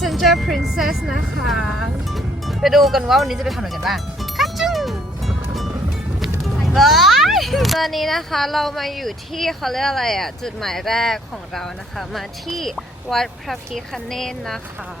passenger princess นะคะ ไปดูกันว่าวันนี้จะไปทำอะไรกันบ้างคัจจุงบายตอนนี้นะคะเรามาอยู่ที่เขาเรียกอะไรอะ จุดหมายแรกของเรานะคะ มาที่วัดพระพิคเนตนะคะ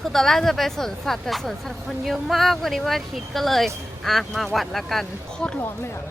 คือตอนแรกจะไปสวนสัตว์แต่สวนสัตว์คนเยอะมากวันนี้วันอาทิตย์ก็เลย อะ มาวัดละกันโคตรร้อนเลยอะ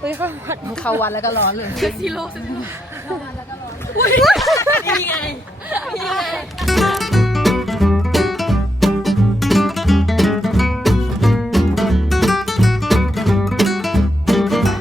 เฮ้ยเข้าวัดเขาวันแล้วก็ร้อนเลย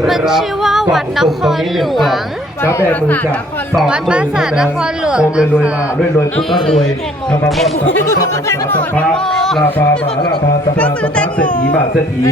มันชื่อว่าวัดนครหลวงวัดปราสาทนครหลวงสองวัดปราสาทนครหลวงโอมรวยนะคะลาด้วยรวยพุทธรวยธรรมะวัฏสัพพะสัพพะลาภาบาลาภาสัพพะสัพพะเศรษฐีบาทเศรษฐี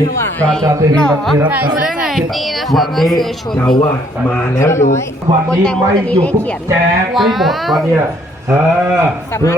ราชาเทวีมันทีรับใช่ใช่ใช่นี่นะคะวันนี้ก็คือชุดเราว่ามาแล้วโยมวันนี้ไม่อยู่ทุกแจกไม่หมดวันเนี้ย เออ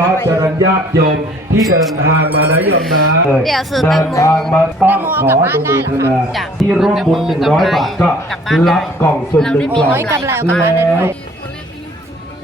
รอเจริญญาติโยมที่เดินทางมานะโยมนะเดี๋ยวซื้อแตเดิงนโมทางมาต้องขออนุโมทนาที่ร่วมบุญหนึ่งร้อยบาทก็รับกล่องสุ่มหนึ่งกล่องกลับแล้วแล้ว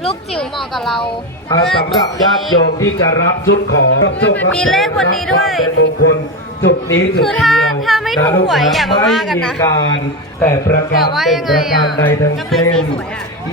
ลูกจิ๋วเหมาะกับเราอ่าสำหรับญาติโยมที่จะรับชุดของรับชุดรับมีเลขวันนี้ด้วยเป็นมงคล จุดนี้จุดคือเดีถ้ายวถ้าไม่ถูกหวยอย่ามาว่ากันนะไม่มีการแต่ประแต่การว่าเป็นยังไงประการอะใดทั้งสิ้น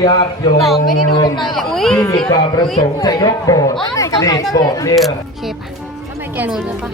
ญาติโยมหลอกไม่ได้ดูเป็นไรเลยอุ๊ย ที่มีความประสงค์จะยกโบสถ์อ๋อไหนก็นี่ไหนก็ไหนโบสถ์เนี่ย โอเคปะทำไมแกนูนปะ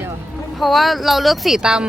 เพราะว่าเราเลือกสีตาม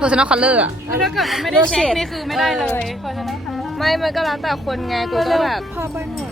personal color อะถ้าเกิดมันไม่ได้เช็คนี่คือไม่ได้เลยเพราะฉะนั้นไม่ มันก็แล้วแต่คนไง กูก็แบบ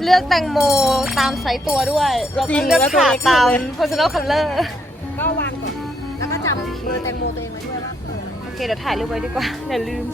เลือกแตงโมตามไซส์ตัวด้วย แล้วก็เลือกขาตาม personal color ก็วางก่อนแล้ว ก็จับเบอร์แตงโมตัวเองไว้ด้วยโอเคเดี๋ยวถ่ายรูปไว้ดีกว่าเดี๋ยวลืม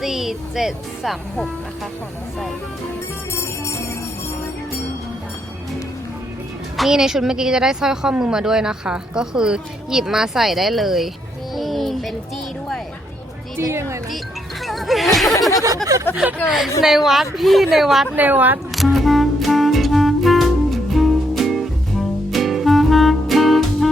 4 7 3 6 นะคะ ของน้องไซนี่ในชุดเมื่อกี้จะได้สร้อยข้อมือมาด้วยนะคะ ก็คือหยิบมาใส่ได้เลย นี่เป็นจี้ด้วย จี้ยังไงจี้ในวัดพี่ในวัดในวัด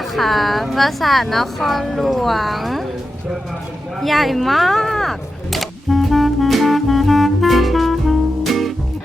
นี่นะคะ ปราสาทนครหลวง ใหญ่มาก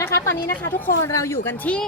นะคะ ตอนนี้นะคะทุกคนเราอยู่กันที่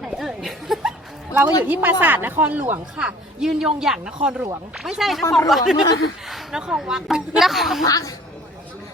ไหนเอ่ย เราก็อยู่ที่ปราสาทนครหลวงค่ะ ยืนยงอย่างนครหลวง ไม่ใช่นครหลวงนครวัดนครวัด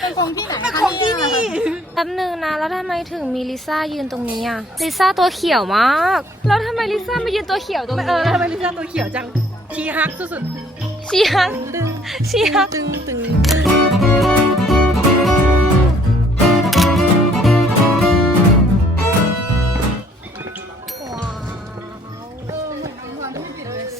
เป็นของที่ไหนเป็นของที่นี่แป๊บนึงนะ แล้วทำไมถึงมีลิซ่ายืนตรงนี้อะ ลิซ่าตัวเขียวมาก แล้วทำไมลิซ่ามายืนตัวเขียวตรงเอนี้อแล้วทำไมลิซ่าตัวเขียวจัง ชีฮักสุดเชียร์เชียร์ๆตึงตึง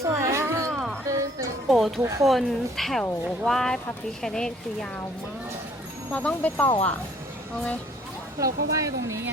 สวยอะ โอ้ทุกคนแถวไหว้พระพิคเนตคือยาวมาก เราต้องไปต่ออะเอาไง เราก็ไหว้ตรงนี้ไง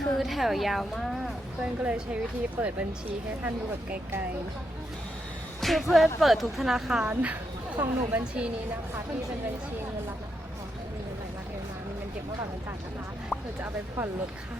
คือแถวยาวมาก เพื่อนก็เลยใช้วิธีเปิดบัญชีให้ท่านดูแบบไกลๆ คือเพื่อนเปิดทุกธนาคาร ของหนูบัญชีนี้นะคะ ที่เป็นบัญชีเงินรับนะคะ เงินเก็บมากกว่าเงินจ่ายนะคะหนูจะเอาไปผ่อนรถค่า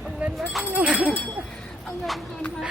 เอาเงินมาให้หนูเอาเงินคืนมา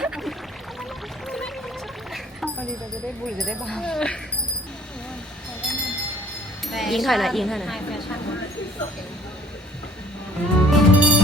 เอดีเราจะได้บุญหรือจะได้บาปยิงถอยหน่อยยิงถอยหน่อย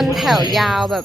คนแถวยาวแบบ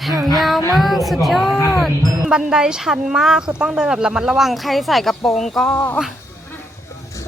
แถวยาวมากสุดยอด บันไดชันมากคือต้องเดินแบบระมัดระวังใครใส่กระโปรงก็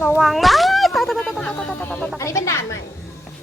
ระวังนะตายตายตายตายตายตายตายตายตายอันนี้เป็นด่านใหม่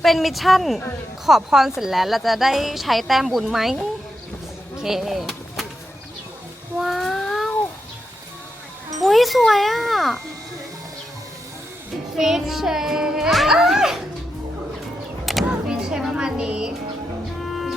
เป็นมิชชั่นขอพรเสร็จแล้วเราจะได้ใช้แต้มบุญไหมโอเค ว้าวอุ้ยสวยอะฟิชเช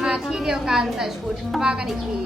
มาณนี้มาที่เดียวกันแต่ชุดว่ากันอีกที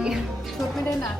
ชุดไม่ได้นะ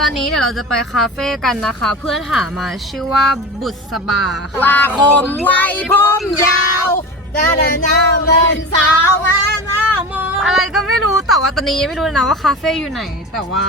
ตอนนี้เดี๋ยวเราจะไปคาเฟ่กันนะคะ เพื่อนหามาชื่อว่าบุษบาค่ะว่าคมไว้ผมยาวดาดาดาเป็นสาวมาหน้ามองอะไรก็ไม่รู้แต่ว่าตอนนี้ยังไม่รู้เลยนะว่าคาเฟ่อยู่ไหน แต่ว่า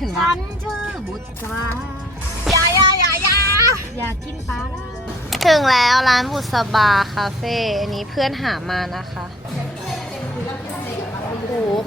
ถึงแล้ฉัวนชื่อบุษบาอย่าอย่าอย่าอย่าอยากกินปลาละถึงแล้วร้านบุษบาคาเฟ่อันนี้เพื่อนหามานะคะโอ้โห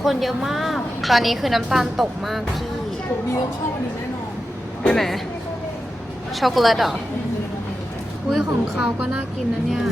คนเยอะมาก ตอนนี้คือน้ำตาลตกมากพี่ผมมีต้องชอบอันนี้แน่นอนใช่ไหมช็อกโกแลตเหรอ อุ้ยของเขาก็น่ากินนะเนี่ย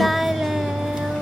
ได้แล้ว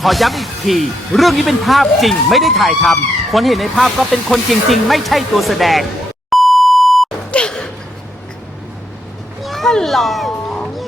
ขอย้ำอีกที เรื่องนี้เป็นภาพจริงไม่ได้ถ่ายทำคนเห็นในภาพก็เป็นคนจริง ๆ ไม่ใช่ตัวแสดง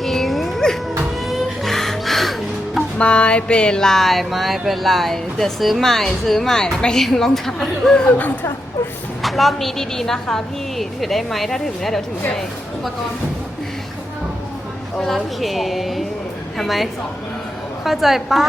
อิง ไม่เป็นไรไม่เป็นไรเดี๋ยวซื้อใหม่ซื้อใหม่ไปถึงรองเท้ารอบนี้ดีๆนะคะ พี่ถือได้ไหมถ้าถือไม่ได้เดี๋ยวถือให้อุปกรณ์โอเคทำไม เข้าใจปะ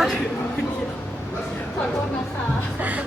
ขอโทษนะคะ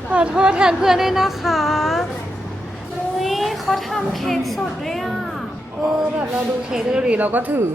ขอโทษแทนเพื่อนด้วยนะคะอุ้ยเขาทำเค้กสดด้วยอะเออแบบเราดูเค้กดูดีเราก็ถือ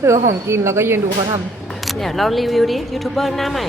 ถือของกินแล้วก็ยืนดูเขาทำเนี่ยเรารีวิวดิยูทูบเบอร์หน้าใหม่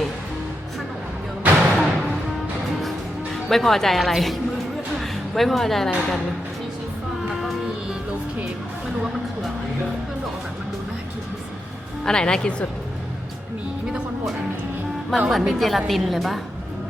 ไม่พอใจอะไร ไม่พอใจอะไรกันมีชิฟฟ่อนแล้วก็มีโลเค้กไม่รู้ว่ามันคืออะไรเพื่อนบอกแบบมันดูน่ากินที่สุดอันไหนน่ากินสุด มีมีแต่คนโหวตอันนี้มันเหมือนมีเจลาตินเลยปะ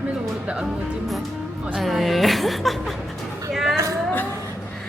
ไม่รู้แต่เอามือจิ้มเลยอ๋อเอใช่อ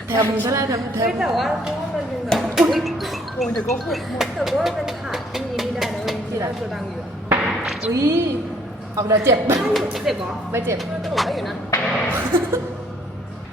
แถมใช่ไหมแถมแถเฮ้มยแต่ว่า เพราะว่ามันเป็นแบบโอ้ยเดี๋ยวก็หกหมดแต่ว่าเป็นถาดที่นี่ได้นะเว้ยที่ร้านโจดังอยู่อะอุ้ยเอาเดี๋ยวเจ็บเจ็บเหรอไม่เจ็บตลกได้อยู่นะ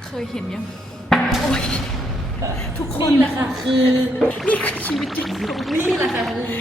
เคยเห็นยังโอ้ยทุกคนแหละค่ะคือนี่คือชีวิตจริงของนี่แหละค่ะคือ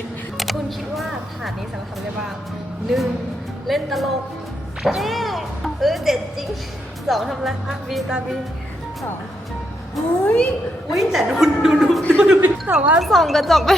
คุณคิดว่าถาดนี้สามารถทำอะไรบ้างหนึ่งเล่นตลกแม่เออเจ็บจริงสองทำอะไรอะบีตาบีสอง เฮ้ยอุ้ยแต่ดูดูดูดูดูแต่ว่าส่องกระจกไป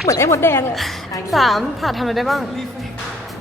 เหมือนไอ้มดแดงเลยสามถาดทำอะไรได้บ้าง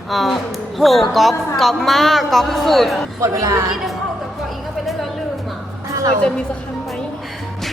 อ่าโหก๊อปก๊อปมากก๊อปสุดหมดเวลา เมื่อกี้นึกออกแต่พออิงก็ไปเล่นแล้วลืมอะเราจะมีสักครั้งไหม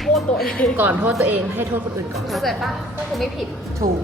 โทษตัวเองก่อนโทษตัวเองให้โทษคนอื่นก่อน เข้าใจปะก็คือไม่ผิด ถูก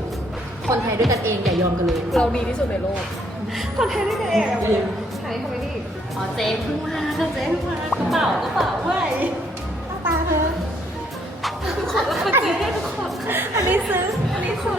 คนไทยด้วยกันเองอย่ายอมกันเลย เราดีที่สุดในโลก คนไทยได้กันเองอะถ่ายคอมเมดี้อ๋อเจ๊เพิ่งมาเจ๊เพิ่งมากระเป๋ากระเป๋าไว้ อันนี้ซื้อ อันนี้ขอ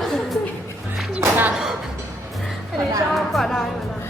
อันนี้ชอบกว่าได้มาแล้ว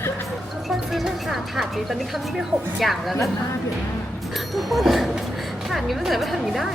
ทุกคนซื้อเถอะค่ะถาดนี้ตอนนี้ทำที่ไปหกอย่างแล้วนะคะทุกคนถาดนี้ไม่สามารถทำอย่างนี้ได้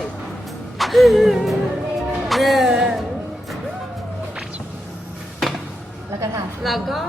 แล้วก็ทแล้วก็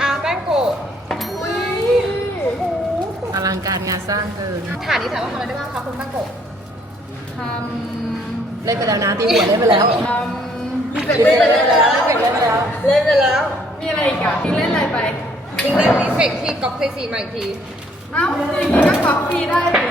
อาแป้งโกะอุ้ยโอ้โหำอลังการงานสร้างเกินถาดนี้สามารถทำอะไรได้บ้างคะคุณแป้งโกะทำ เล่นไปแล้วนะตีหัวเล่นไปแล้วทำเล่นไปแล้วเล่นไปแล้วเล่นไปแล้วมีอะไรอีกอะที่เล่นอะไรไปยิงเล่นรีเฟกที่ก๊อปเพย์สีใหม่อีกทีเอ้าอย่างนี้ก็กอปปี้ได้ดิ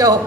จบ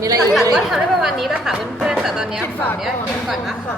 มีอะไรหอีกลักไหๆมก็ทำได้ประมาณนี้แหละค่ะเพื่อนๆแต่ตอนเนี้ยขอเนี้ยกินก่อนนะคะ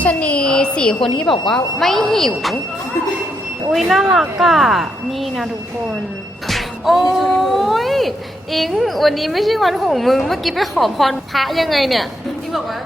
ชะนีสี่คนที่บอกว่าไม่หิว อุ้ยน่ารักอะ นี่นะทุกคน โอ้ยอิงวันนี้ไม่ใช่วันของมึง เมื่อกี้ไปขอพรพระยังไงเนี่ย ที่บอกว่า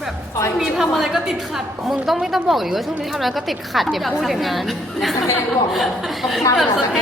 แบบช่วงนี้ทำอะไรก็ติดขัดมึงต้องไม่ต้องบอกดิว่าช่วงนี้ทำอะไรก็ติดขัดอย่าพูดอย่างนั้น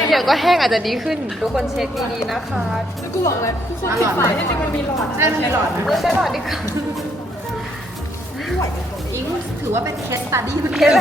เดี๋ยวก็แห้งอาจจะดีขึ้น ทุกคนเช็คดีๆนะคะแล้วกูบอกเลยทุกคนปิดฝาที่จริงมันมีหลอดใช่มันมีหลอดไม่ใช่หรอดีกว่าอิงถือว่าเป็นเคสตัดดี้เป็นเคส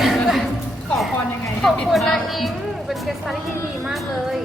ขอพรยังไงขอบคุณนะอิงเป็นเคสสตัดที่ดีมากเลย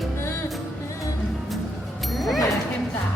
เข้มจ๋า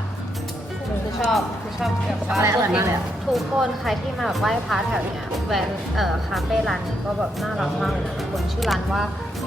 คือชอบคือชอบแบบอะไรอร่อยมากเลยอะ ทุกคนใครที่มาแบบไหว้พระแถวเนี้ยแวนเอ่อคาเฟ่ร้านนี้ก็แบบน่ารักมากเลยนะทุกคนชื่อร้านว่า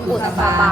อุตสาบา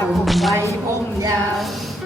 ผมไว้ผมยาว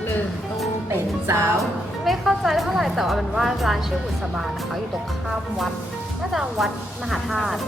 ลืมตู้เป็นสาว ไม่เข้าใจเท่าไหร่แต่ว่าเป็นว่าร้านชื่ออุตสาบานะคะอยู่ตรงข้ามวัดน่าจะวัดมหาธาตุ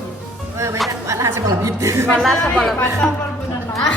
เออไม่ใช่วัดราชบพิตรวัดราชบรมามิตรเจ้าบรบุญนะ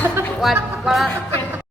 วัดวัดก็อยู่ต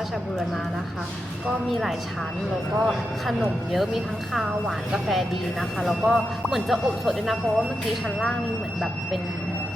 ร้ามราชบุรณะนะคะ ก็มีหลายชั้นแล้วก็ขนมเยอะมีทั้งคาวหวานกาแฟดีนะคะ แล้วก็เหมือนจะอบสดด้วยนะเพราะว่าเมื่อกี้ชั้นล่างนี่เหมือนแบบเป็น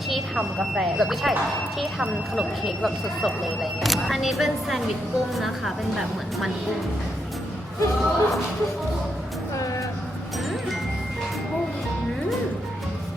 ที่ทำกาแฟแบบไม่ใช่ที่ทำขนมเค้กแบบสดๆเลยอะไรเงี้ยอันนี้เป็นแซนด์วิชกุ้งนะคะ เป็นแบบเหมือนมันกุ้ง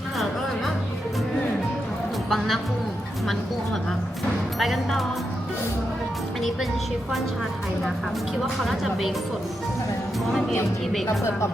อร่อยมากขนมปังหน้ากุ้งมันกุ้งอร่อยมาก ไปกันต่อ อันนี้เป็นชิฟฟ่อนชาไทยนะคะคิดว่าเขาน่าจะเบคสดเพราะมันมีอย่างที่เบคเราเปิดปอม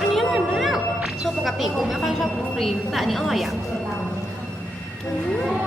อันนี้อร่อยมากคือปกติกูไม่ค่อยชอบครีม แต่อันนี้อร่อยอะอื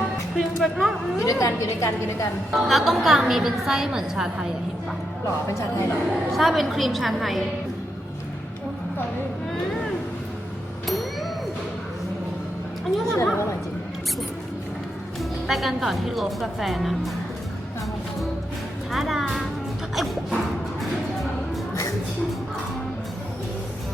มครีมเฟรชมากอยู่ด้วยกันอยู่ด้วยกันอยู่ด้วยกัน แล้วตรงกลางมีเป็นไส้เหมือนชาไทยอะเห็นปะหรอเป็นชาไทยหรอ ใช่เป็นครีมชาไทยอันนี้อร่อยเชื่อมาแล้วกอร่อยจริงไปกันต่อที่โลฟกาแฟนะคะทาดาเอ้ย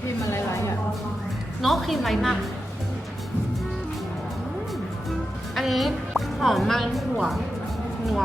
ครีมมันหลายๆอะเน้องครีมไรมาก อันนี้หอมมันหัวนัว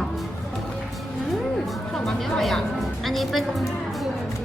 อืมหอมมันนี่อร่อยอะ อันนี้เป็น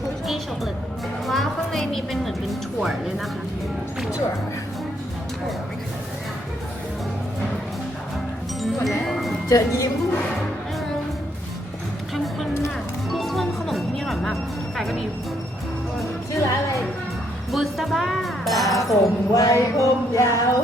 คุกกี้ช็อกโกแลตว้าวข้างในมีเป็นเหมือนเป็นถั่วเลยนะคะชั่วเจอยิ้มอืมเข้มข้นมากทุกคนขนมที่นี่อร่อยมากขายก็ดีชื่อร้านอะไรบุษบาตาผมไว้ผมยาว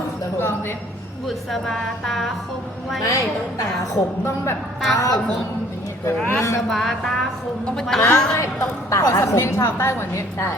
ลองดิบุษบาตาคมไว้ไม่ต้องตาขมต้องแบบตาขมอย่างเงี้ย บุษบาตาคมต้องเป็นไว้ตาไม่ต้องตาขอขสำมเนียงชาวใต้กว่านี้ได้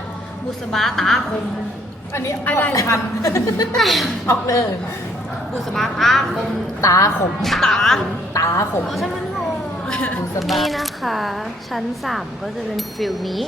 บุษบาตาคม อันนี้อะไรทันออกเลยบุษบาตาคมตาขมตาตาขมโอ้ฉันมันโหบุษบานี่นะคะ ชั้น3ก็จะเป็นฟิลนี้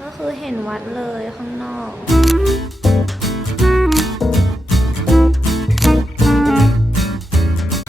ก็คือเห็นวัดเลยข้างนอก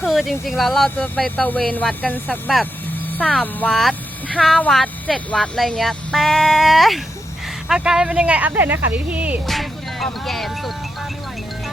คือจริงๆแล้วเราจะไปตะเวนวัดกันสักแบบ 3วัด5วัด7วัดอะไรเงี้ย แต่ อาการเป็นยังไงอัปเดตหน่อยค่ะพี่พี่ๆอ่อมแกนสุด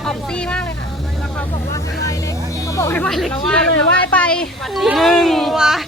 อ่อมซี่มากเลยค่ะเขาบอกให้ไหวเลขเราคี่ว่าเลเลยยว่าว่าไปหนึ่งวัด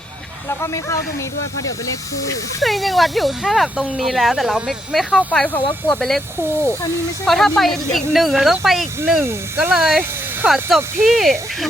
แล้วก็ไม่เข้าตรงนี้ด้วยเพราะเดี๋ยวเป็นเลขคู่คือจริงๆวัดอยู่แค่แบบตรงนี้แล้ว แต่เราไม่ไม่เข้าไปเพราะว่ากลัวเป็นเลขคู่คราวนี้ไม่ใช่เพราะถ้าไปอีกหนึ่งเราต้องไปอีกหนึ่งก็เลยขอจบที่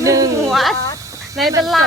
หนึ่งวัด ไม่เป็นไร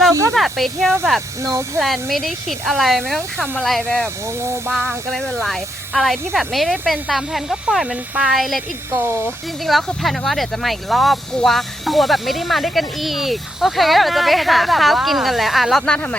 เราก็แบบไปเที่ยวแบบ no plan ไม่ได้คิดอะไรไม่ต้องทำอะไรไปแบบโง่ๆบ้างก็ไม่เป็นไร อะไรที่แบบไม่ได้เป็นตามแผนก็ปล่อยมันไป let it go จริงๆแล้วคือแผนไว้ว่าเดี๋ยวจะมาอีกรอบกลัวกลัวแบบไม่ได้มาด้วยกันอีก โอเคงั้นเดี๋ยวเราจะไปหาข้าวกินกันแล้วอะรอบหน้าทำไม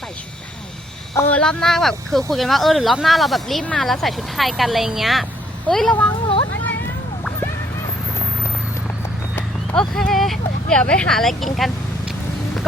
ใส่ชุดไทยเออรอบหน้าแบบคือคุยกันว่าเออหรือรอบหน้าเราแบบรีบมาแล้วใส่ชุดไทยกันอะไรอย่างเงี้ยเฮ้ยระวังรถโอเค เดี๋ยวไปหาอะไรกินกัน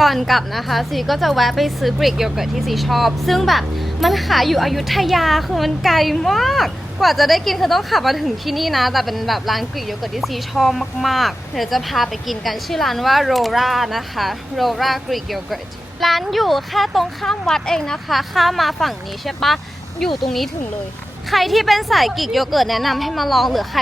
ก่อนกลับนะคะซีก็จะแวะไปซื้อกรีกโยเกิร์ตที่ซีชอบ ซึ่งแบบมันขายอยู่อยุธยาคือมันไกลมาก กว่าจะได้กินคือต้องขับมาถึงที่นี่นะ แต่เป็นแบบร้านกรีกโยเกิร์ตที่ซีชอบมากๆ เดี๋ยวจะพาไปกินกันชื่อร้านว่าโรรานะคะโรรากรีกโยเกิร์ตร้านอยู่แค่ตรงข้ามวัดเองนะคะ ข้ามมาฝั่งนี้ใช่ปะอยู่ตรงนี้ถึงเลย ใครที่เป็นสายกิกโยเกิร์ตแนะนำให้มาลองหรือใคร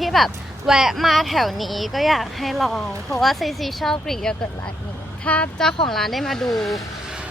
ที่แบบแวะมาแถวนี้ก็อยากให้ลอง เพราะว่าซีซีชอบกรีกโยเกิร์ตร้านนี้ ถ้าเจ้าของร้านได้มาดู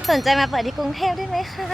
สนใจมาเปิดที่กรุงเทพได้ไหมคะ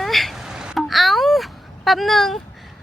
เอาแป๊บหนึ่ง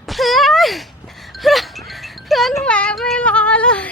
เพื่อนเพื่อนเพื่อนแวะไม่รอเลย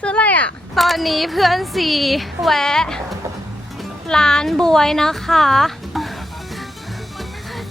ซื้ออะไรอะ ตอนนี้เพื่อนซีแวะ ร้านบวยนะคะ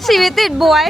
ชีวิตติดบวย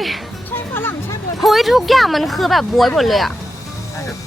ใช่ฝรั่งใช่บวยเฮ้ยทุกอย่างมันคือแบบบวยหมดเลยอะ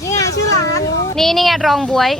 นี่ไงชื่อร้าน นี่นี่ไงรองบวย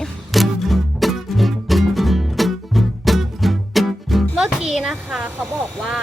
กี้นะคะเขาบอกว่า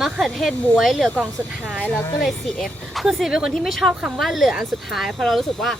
มะเขือเทศบวยเหลือกล่องสุดท้ายแล้วก็เลย CF คือซีเป็นคนที่ไม่ชอบคำว่าเหลืออันสุดท้ายเพราะเรารู้สึกว่า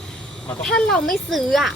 ถ้าเราไม่ซื้ออะ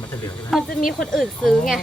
มันจะเหลือมันจะมีคนอื่นซื้อไง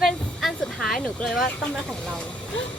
เป็นอันสุดท้ายหนูก็เลยว่าต้องเป็นของเรา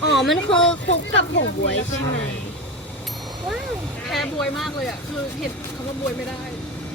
อ๋อมันคือคลุกกับผงบวยใช่ไหมว้าวแพ้บวยมากเลยอะ คือเห็นคำว่าบวยไม่ได้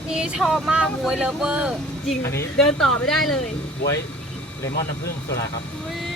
นี่ชอบมากบวยเลฟเวอร์ จริง อันนี้ เดินต่อไม่ได้เลย บวยเลมอนน้ำผึ้งโซดาครับ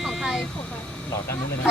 ของใครของใคร หลอดด้านนู้นเลยนะ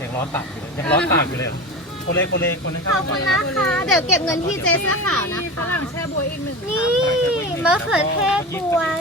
ยังร้อนปากอยู่เลยยังร้อนปากอยู่เลยเหรอคนเล็กคนเล็กคนนี้ขอบคุณนะคะ เดี๋ยวเก็บเงินที่เจ๊เสื้อขาวนะคะฝรั่งแช่บวยอีกหนึ่งนี่มะเขือเทศบวย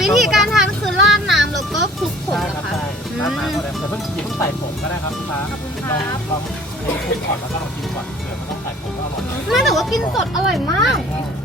วิธีการทานคือราดน้ำแล้วก็คลุกผงใช่นะครับคะใช่ร้านน้ำก็ได้แต่เพิ่งกินเพิ่งใส่ผงก็ได้ครับลูกค้าลองลองคลุกก่อนแล้วก็ลองกินก่อนเผื่อมันต้องใส่ผงก็อร่อยไม่แต่ว่ากินสดอร่อยมาก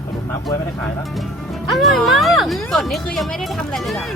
สรุปน้ำบ๊วยไม่ได้ขายแล้วอร่อยมาก สดนี่คือยังไม่ได้ทำอะไรเลยอะ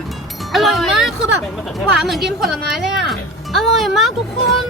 อร่อยมากคือแบบหวานเหมือนกินผลไม้เลยอะ อร่อยมากทุกคน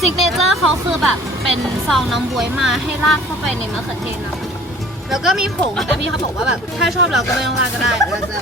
ซิกเนเจอร์เขาคือแบบเป็นซองน้ำบวยมาให้ราดเข้าไปในมะเขือเทศนะคะแล้วก็มีผงแต่พี่เขาบอกว่าแบบถ้าชอบเราก็ไม่ต้องราดก็ได้เราจะ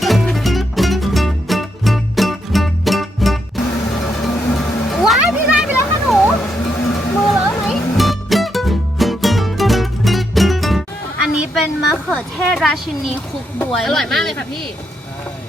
ขือเทศราชินีคลุกบวยอร่อยมากเลยค่ะพี่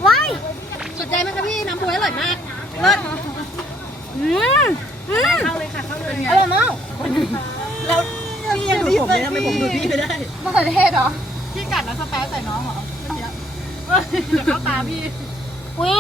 ว้ายสนใจไหมคะพี่น้ำบวยอร่อยมากเลิศอืมอืมเข้าเลยค่ะเข้าเลยอร่อยมากแล้วพี่ยังดูผมเลยทำไมผมดูพี่ไม่ได้มะเขือเทศเหรอพี่กัดแล้วสแปซใส่น้องเหรอเมื่อกี้เฮ้ยเดี๋ยวเข้าตาพี่อุ้ย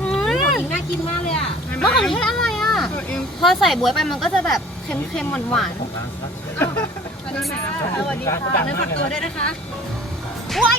อืมน่ากินมากเลยอะมะเขือเทศอะไรอะพอใส่บวยไปมันก็จะแบบเค็มๆหวานข องร้านครับสวัสดีค่ะเนื้อฝักตัวด้วยนะคะๆว้าย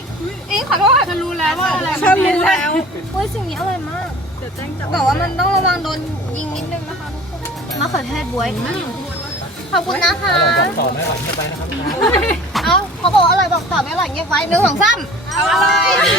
อิงขอโทษฉันรู้แล้วว่าอะไรฉันรู้แล้วโอ้ยสิ่งนี้อร่อยมากเดี๋ยวแจ้งจับแต่ว่ามันต้องระวังโดนยิงนิดนึงนะคะทุกคนมะเขือเทศบวยขอบคุณนะคะต่อไม่อร่อยไม่ไปนะครับเอ้าเขาบอกอร่อยบอกต่อไม่อร่อยเงียบไว้หนึ่งสองสามอร่อยดี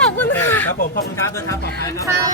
ขอบคุณค่ะครับผมขอบคุณครับเดินทางปลอดภัยครับ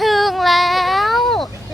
ถึงแล้ว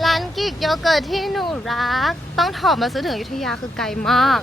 ร้านกิกโยเกิร์ตที่หนูรัก ต้องถอดมาซื้อถึงอยุธยาคือไกลมาก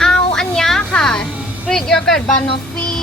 เอาอันเนี้ยค่ะกรีกโยเกิร์ตบานอฟฟี่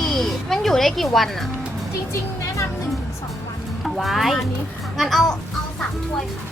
มันอยู่ได้กี่วันอะจริงๆ แนะนำหนึ่งถึงสองวันว้าปยระมาณนี้ค่ะงั้นเอาเอาสามถ้วยค่ะ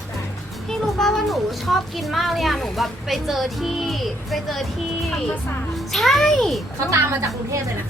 พี่รู้ป่าว่าหนูชอบกินมากเลยอะหนูแบบไปเจอที่ไปเจอที่ ภาษาใช่ เขาตามมาจากกรุงเทพเลยนะ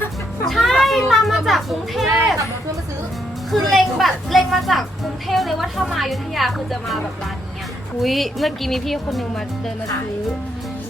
ใช่ตามมาจากกรุงเทพ ขับรถเพื่อมาซื้อ คือเล็งแบบเล็งมาจากกรุงเทพเลยว่าถ้ามาอยุธยาคือจะมาแบบร้านนี้อะอุ้ยเมื่อกี้มีพี่คนหนึงมาเดินมาซื้อ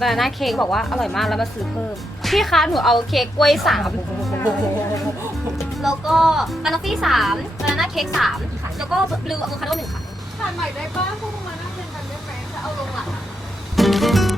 บานาน่าเค้กบอกว่าอร่อยมากแล้วมาซื้อเพิ่ม พี่คะหนูเอาเค้กกล้วยสามแล้วก็บานาฟี่สามบานาน่าเค้กสามค่ะแล้วก็บลูอะโวคาโดหนึ่งค่ะถ่ายใหม่ได้ป้าพวกมึงมานั่งเรียนกันได้ไหมจะเอาลงหลัง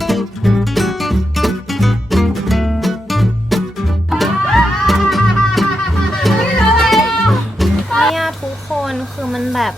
มันแบบ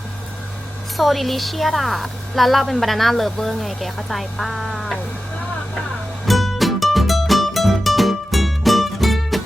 โซดิลิเชียสอะแล้วเราเป็นบานาน่าเลเวอร์ไงแกเข้าใจป้า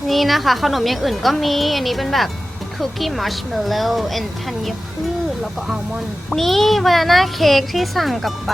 นี่นะคะ ขนมอย่างอื่นก็มี อันนี้เป็นแบบคุกกี้มัชเมลโล่แอนธัญพืชแล้วก็อัลมอนด์นี่บานาน่าเค้กที่สั่งกลับไป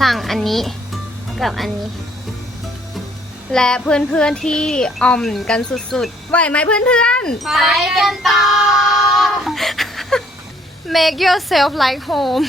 สั่งอันนี้กับอันนี้ และเพื่อนๆที่ออมกันสุดๆ ไหวไหมเพื่อนๆ ไปกันต่อ Make yourself like home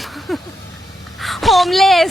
homeless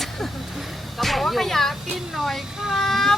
บอกว่าขยะกินหน่อยครับ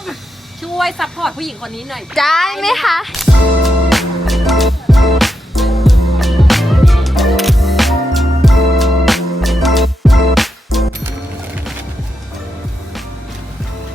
ช่วยซัพพอร์ตผู้หญิงคนนี้หน่อยได้ไหมคะ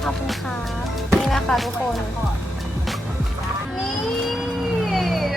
ขอบคุณค่ะ นี่นะคะทุกคน นี่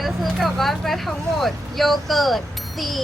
เราซื้อกลับบ้านไปทั้งหมด โยเกิร์ตสี่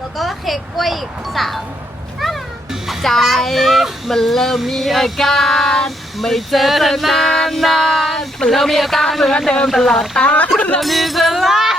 แล้วก็เค้กกล้วยอีกสามใจมันเริ่มมีอาการ ไม่เจอเธอนานนานๆมันเริ่มมีอาการเหมือนเดิมตลอดตาเริ่มมีสลาย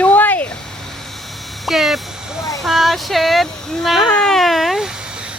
ช่วย เก็บผ้าเช็ดหน้า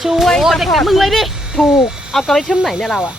ช่วยโอ้เด็กแต่มึงเลยดิ ถูกเอากระไรทึมไหนเนี่ยเราอะ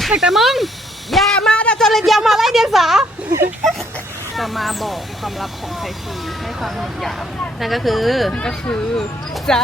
เด็กแต่มึง อย่ามาดัจจริตอย่ามาไล่เดียงสา จะมาบอกความลับของไทยซีให้ฟังหนึ่งอย่างนั่นก็คือ นั่นก็คือ ใจ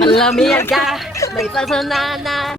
มันเริ่มมีอาการไม่เจอเธอนานนาน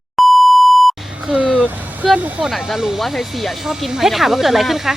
คือเพื่อนทุกคนอาจจะรู้ว่าไทยซีอะชอบกินธัญพืชให้ถามว่าเกิดอะไรขึ้นคะ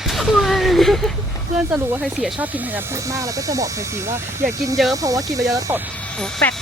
เพื่อนจะรู้ว่าไทยซีอะชอบกินธัญพืชมาก แล้วก็จะบอกไทยซีว่าอย่ากินเยอะเพราะว่ากินไปเยอะแล้วตดแปด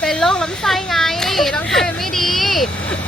เป็นโรคลำไส้ไงลำไส้มันไม่ดี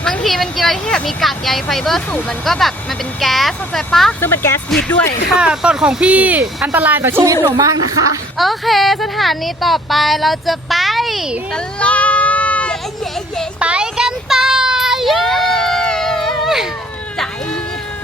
บางทีมันกินอะไรที่แบบมีกากใยไฟเบอร์สูงมันก็แบบมันเป็นแก๊สเข้าใจปะ ซึ่งเป็นแก๊สพิษด้วย ค่ะตดของพี่อันตรายต่อชีวิตหนูมากนะคะ โอเค สถานีต่อไปเราจะไปตลาดไปกันต่อเย้ใจ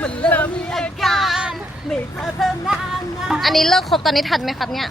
มันเริ่มมีอาการไม่เจอเธอนานนานอันนนี้เลิกครบตอนนี้ทันไหมครับเนี่ย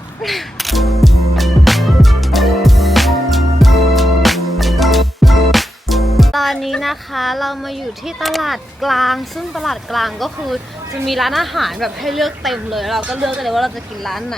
อนนี้นะคะเรามาอยู่ที่ตลาดกลาง ซึ่งตลาดกลางก็คือจะมีร้านอาหารแบบให้เลือกเต็มเลย เราก็เลือกกันเลยว่าเราจะกินร้านไหน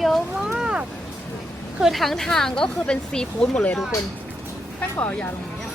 เยอะมาก คือทั้งทางก็คือเป็นซีฟู้ดหมดเลยทุกคนแป้งขอยาลงนี้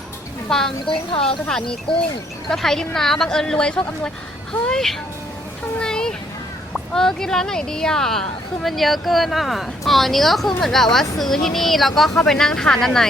ฟาร์มกุ้งทองสถานีกุ้งสะพายริมน้ำบังเอิญรวยโชคอำนวย เฮ้ยทำไงเออกินร้านไหนดีอะ คือมันเยอะเกินอะ อ๋อ นี่ก็คือเหมือนแบบว่าซื้อที่นี่แล้วก็เข้าไปนั่งทานด้านใน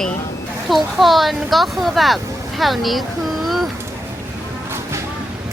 ทุกคนก็คือแบบ แถวนี้คือ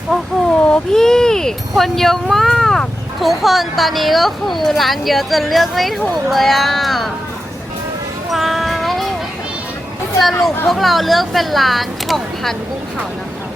โอ้โห พี่ คนเยอะมาก ทุกคนตอนนี้ก็คือร้านเยอะจนเลือกไม่ถูกเลยอะ ว้าวสรุปพวกเราเลือกเป็นร้านของพันกุ้งเผานะคะ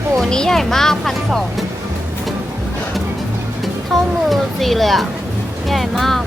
โหนี้ใหญ่มากพันสอง จีเลยอะใหญ่มาก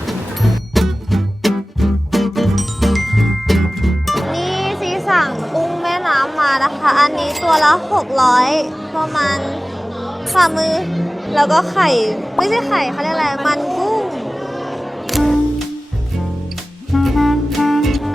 นี่ซีสั่งกุ้งแม่น้ำมานะคะ อันนี้ตัวละ 600 ประมาณฝ่ามือ แล้วก็ไข่ ไม่ใช่ไข่เขาเรียกอะไร มันกุ้ง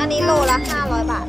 อันนี้โลละ 500 บาท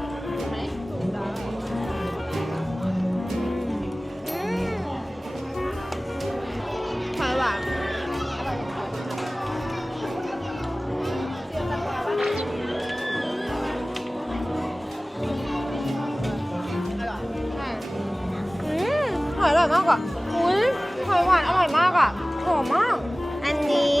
อยอร่อยมากอะอุ้ยหอยหวานอร่อยมากอะหอมมาก อันนี้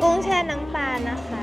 กุ้งแช่น้ำปลานะคะ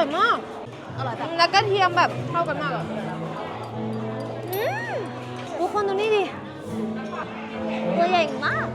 ร่อยมากำอร่อยแบบแล้วก็เทียมแบบเข้ากันมากอะอืมทุกคนดูนี่ดิ ตัวใหญ่มาก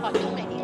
ขอจิ้มหน่อยดิ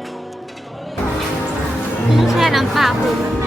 แช่น้ำปลาคุณ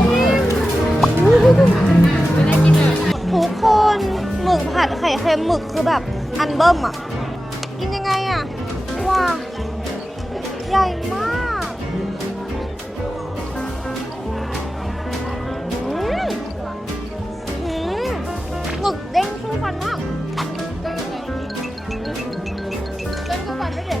สู้ฟันไม่เด็ด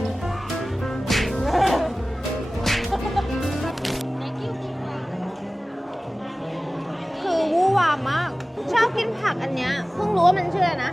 คือวู้วามมาก ชอบกินผักอันเนี้ยเพิ่งรู้ว่ามันชื่ออะไรนะ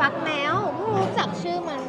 ฟักแมวเพิ่งรู้จักชื่อมัน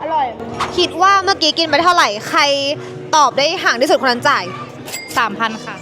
อร่อย คิดว่าเมื่อกี้กินไปเท่าไหร่ ใครตอบได้ห่างที่สุดคนนั้นจ่าย สามพันค่ะ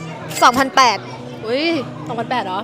2,008 อุ้ยสองพันแปดเหรอ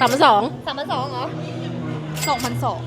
สามพันสอง3,200เหรอสองพันสอง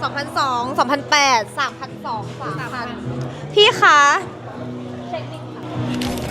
2,200 2,008 3,200 3,000 พี่คะ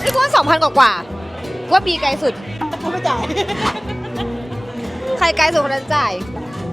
พี่กูว่า2,000 กว่ากว่ากูว่าบีไกลสุด กูไม่จ่ายใครไกลสุดคนนั้นจ่าย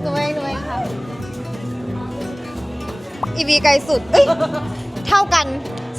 หนูเองหนูเองค่ะ อีบีไกลสุด เอ้ย เท่ากัน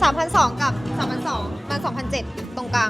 3,200กับ2,200มัน2,007 ตรงกลาง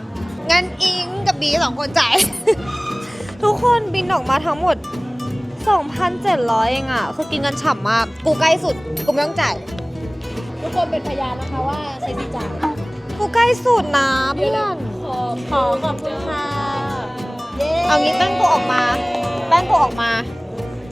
งั้นอิงกับบีสองคนจ่าย ทุกคนบินออกมาทั้งหมด 2,700 เองอะ คือกินกันฉ่ำมาก กูใกล้สุด กูไม่ต้องจ่าย ทุกคนเป็นพยานนะคะว่าใช้สิจ่ายกูใกล้สุดนะเพื่อน ขอขอขอบคุณค่ะเอางี้แป้งกูออกมา แป้งกูออกมา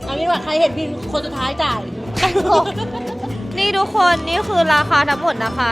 เอางี้ว่าใครเห็นบินคนสุดท้ายจ่ายนี่ทุกคนนี่คือราคาทั้งหมดนะคะ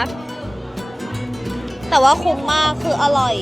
แต่ว่าคุ้มมากคืออร่อย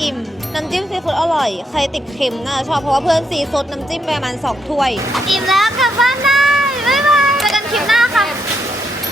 อิ่ม น้ำจิ้มซีฟู้ดอร่อย ใครติดเค็มน่าจะชอบเพราะว่าเพื่อนซีซดน้ำจิ้มไปประมาณสองถ้วย อิ่มแล้วกลับบ้านได้บ๊ายบายเจอกันคลิปหน้าค่ะ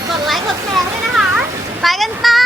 กดไลค์กดแชร์ด้วยนะคะ ไปกันต่อ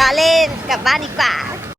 ลาเล่นกลับบ้านดีกว่า